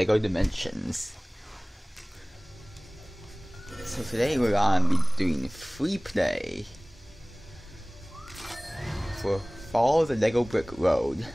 LEGO Dimensions. So today we're gonna be doing free play for Follow the Lego Brick Road.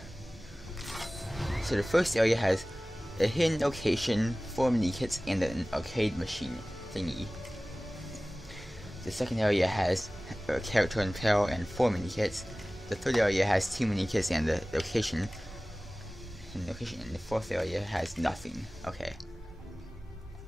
So the first area has a hidden location, four mini kits, and an arcade machine thingy. The second area has a character and peril and four mini kits. The third area has two mini kits and the location. Location. The fourth area has nothing. Okay.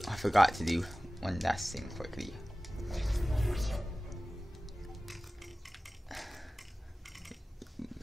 I forgot to do one last thing quickly.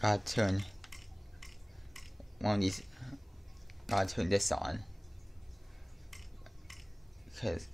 Gotta turn one of these. Gotta turn this on. Because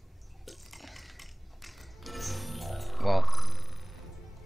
well,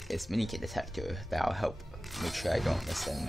it's mini kit detector that'll help make sure I don't miss any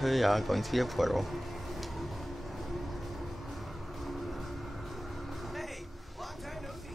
minikits. So yeah, going through the portal. Hey, long time no see.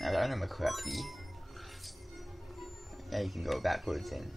Now if I remember correctly, now you can go backwards and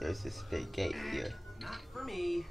there's this big gate here. Not for me.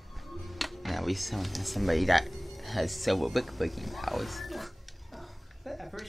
Now we summon somebody that has silver brick breaking powers.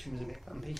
That apparition was a bit bumpy.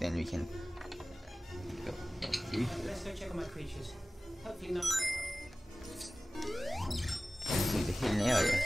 Then we can go Let's go check on my creatures. Hopefully not. into the hidden area.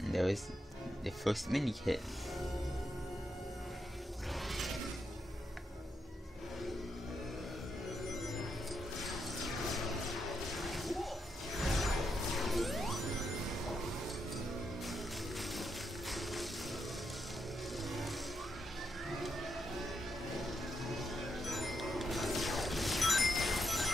And there is the first mini kit.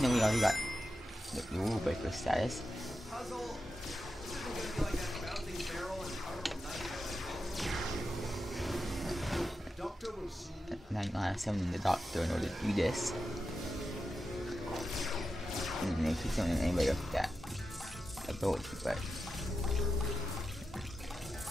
Know we already got breaker status. Like you. Now I'm gonna summon the doctor in order to do this. Then keep summoning anybody with that ability, but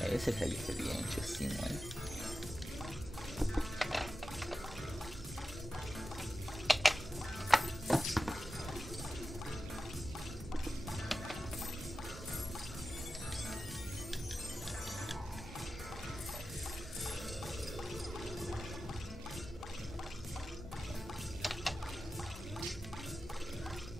yeah, this to be an interesting one.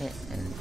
And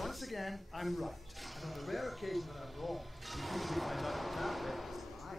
Once again, I'm right. And on the rare occasion that I'm wrong, you usually find out that way. I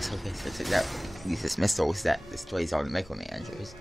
so okay, so, so that these missiles that destroys all the micromanagers.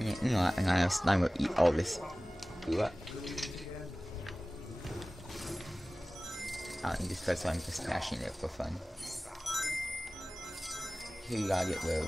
Yeah, you know, and I slime will eat all this up. This that's why I'm just smashing it for fun. Here you gotta get rid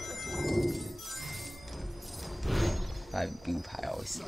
five goo piles.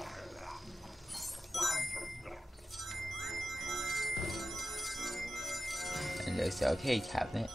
And there's the arcade cabinet.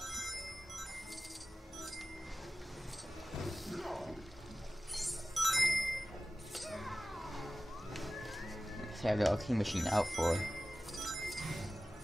I have the arcade machine out for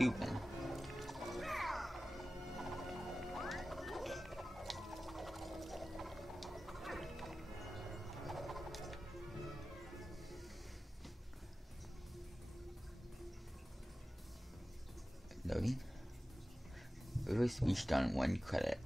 Cupid. Loading. Release each on one credit.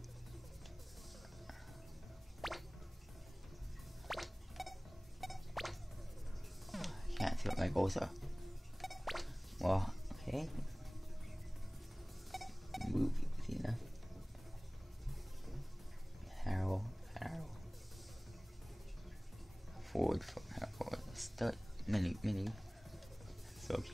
Can't see what my goals are.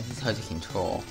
this is hard to control.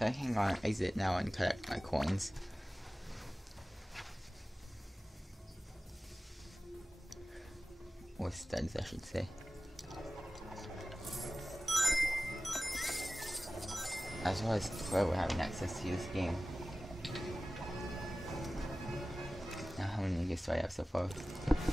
I hang on, exit now and collect my coins. Or studs, I should say. As well as forever having access to this game. Now, how many gifts do I have so far?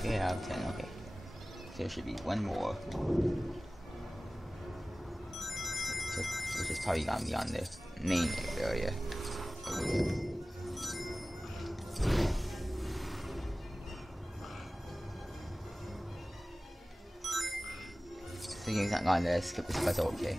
8 out of 10, okay. so There should be one more. So, which is probably gonna be on there main area. So game's not gonna let skip this puzzle, okay.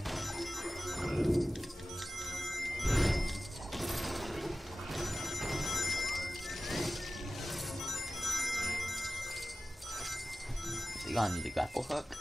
So you're gonna need a grapple hook.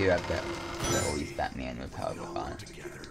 Do have the, the always Batman with power whip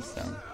keystone.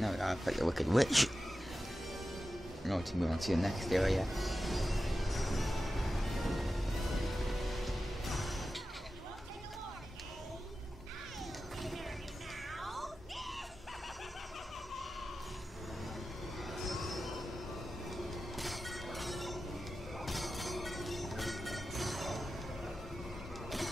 No, I fight the Wicked Witch. Order to move on to the next area.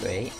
Great.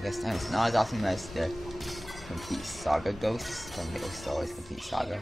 This time it's not as awesome as the complete saga ghosts from Ghost Stories Complete Saga.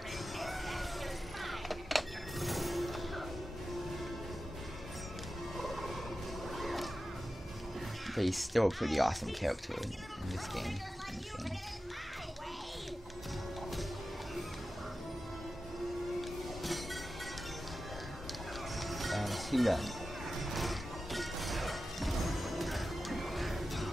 But he's still a pretty awesome character in, in this game. In this game.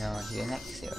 Now on to the next area.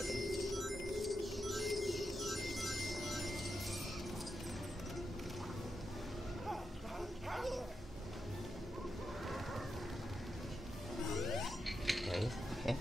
Okay, okay.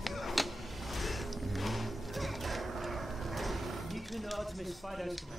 Nuclear Artemis Fidos Command. At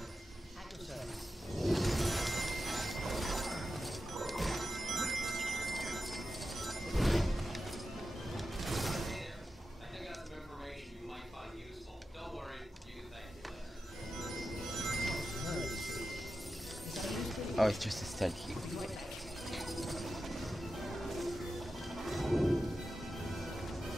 Oh, it's just a stud.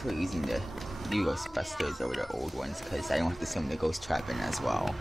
Prefer using the new Ghostbusters over the old ones because I don't have to summon the Ghost Trap in as well.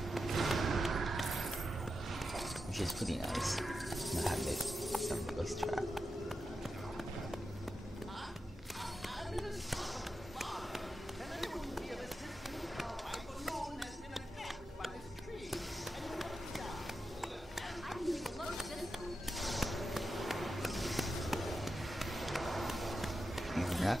Enough.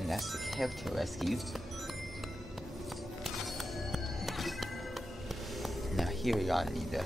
And that's the character rescue. Now here we are need the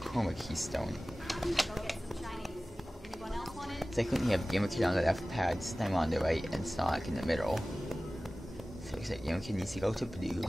Chroma Keystone. It? So I couldn't have Gamer on the left pad, Sniper on the right, and Sonic in the middle. So Gamer Kid needs to go to blue,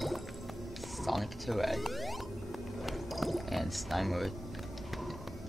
Sonic to red, Sniper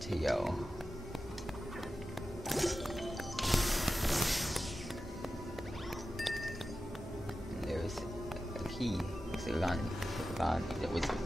to yellow. And there's a key, so Ron, Ron, the wizard will. Thank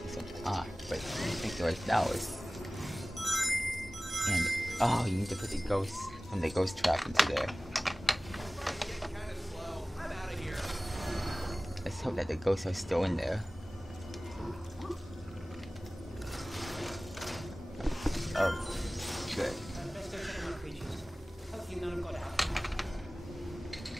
get some? Ah, wait, I think there are flowers. And oh, you need to put the ghost from the ghost trap into there. Let's hope that the ghosts are still in there.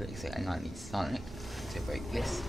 Like I'm gonna need Sonic to break this.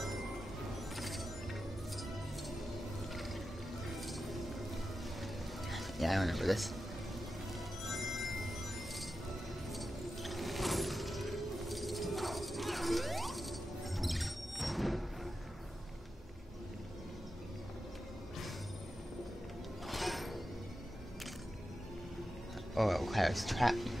It requires tracking.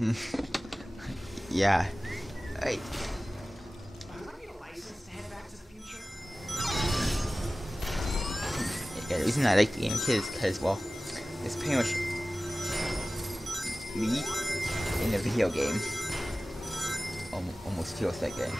the future? Yeah, the reason I like the game is because, well, it's pretty much me in a video game. Almost, feels like it.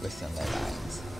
With some lines.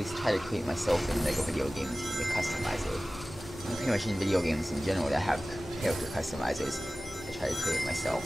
Always try to create myself in Lego video games with customizer. And pretty much in video games in general that have character customizers, I try to create myself.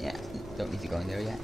Yeah, don't need to go in there yet.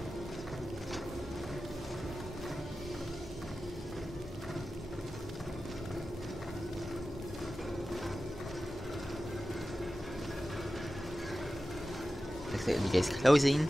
The gate's closing.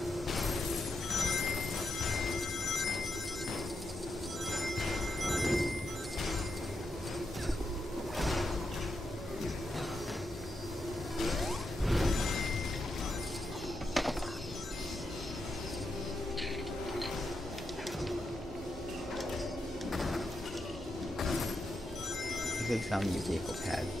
Looks like found the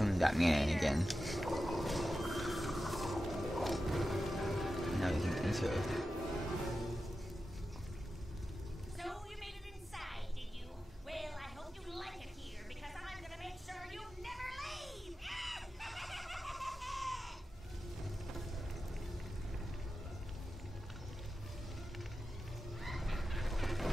or you can summon that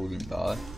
You see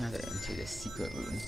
Now to enter the secret room.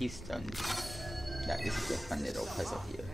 Keystone. This is a fun little puzzle here.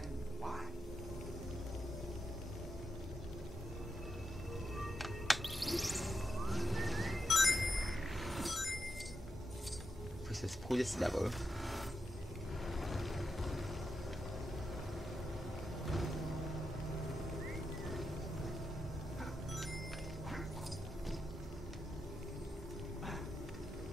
Let's pull this lever.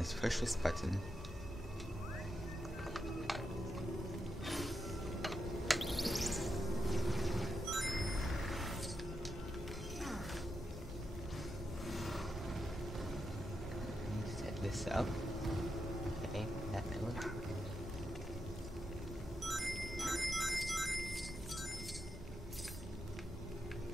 Then let's push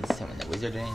And summon the wizard in.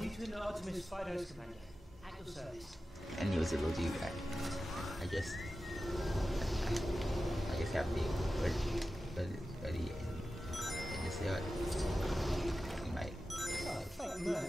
Newton Artemis Fidos Commander. At your service. And the wizard will do that. I guess. I guess have to be ready, ready, ready and, and just do it. You might. Fake murder.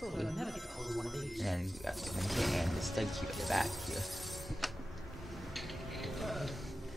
Thought I'd never get hold of one of. And uh, then and the stud cube at the back here.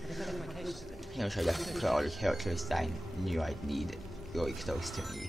I developed Here, I'll show all the characters that I knew I'd need really close to me.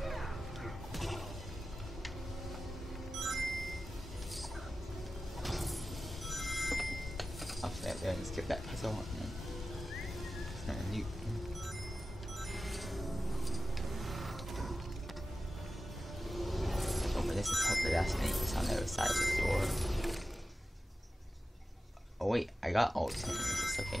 Wait, I got all ten minutes, okay.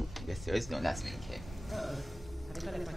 I guess there is no last minute my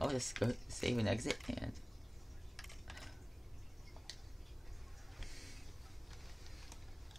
Oh, let's go save and exit and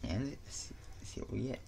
and see what we get.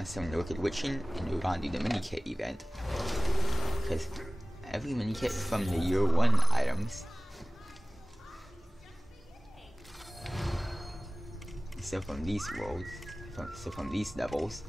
99 summon the Wicked Witching and we're gonna do the mini kit event. Because every mini kit from the year one items. So from these worlds, from, so from these levels,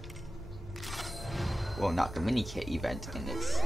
well, not the mini kit event in its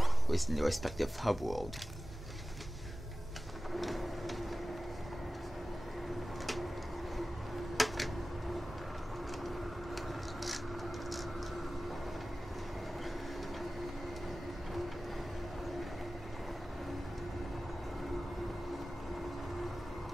in the respective hub world.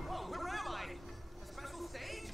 Whoa, where am I? A special stage?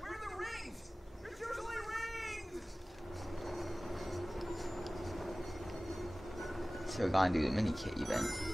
Where are the rings? There's usually rings! So we're gonna do the mini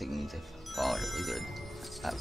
Follow the wizard up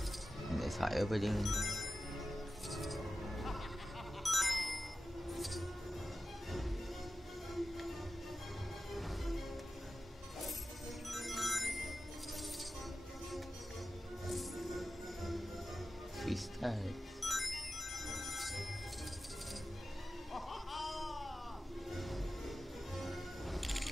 in this high building.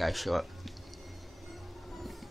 Guy show up,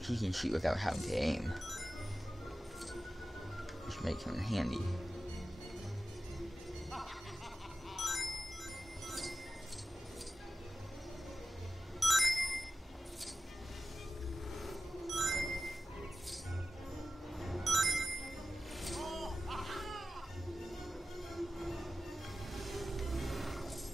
he can shoot without having to aim. Which makes him handy.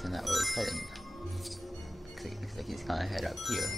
He's not where he's heading. Looks like, looks like he's gonna head up here.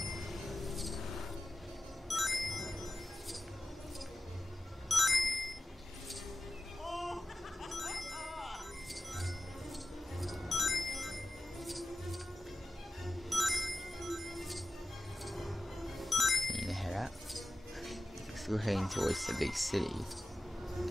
We're heading towards the big city.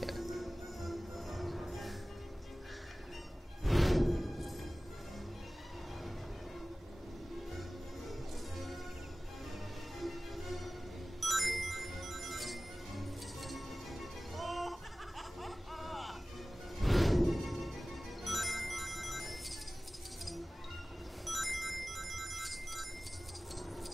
There.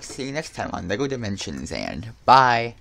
See you next time on LEGO Dimensions, and bye!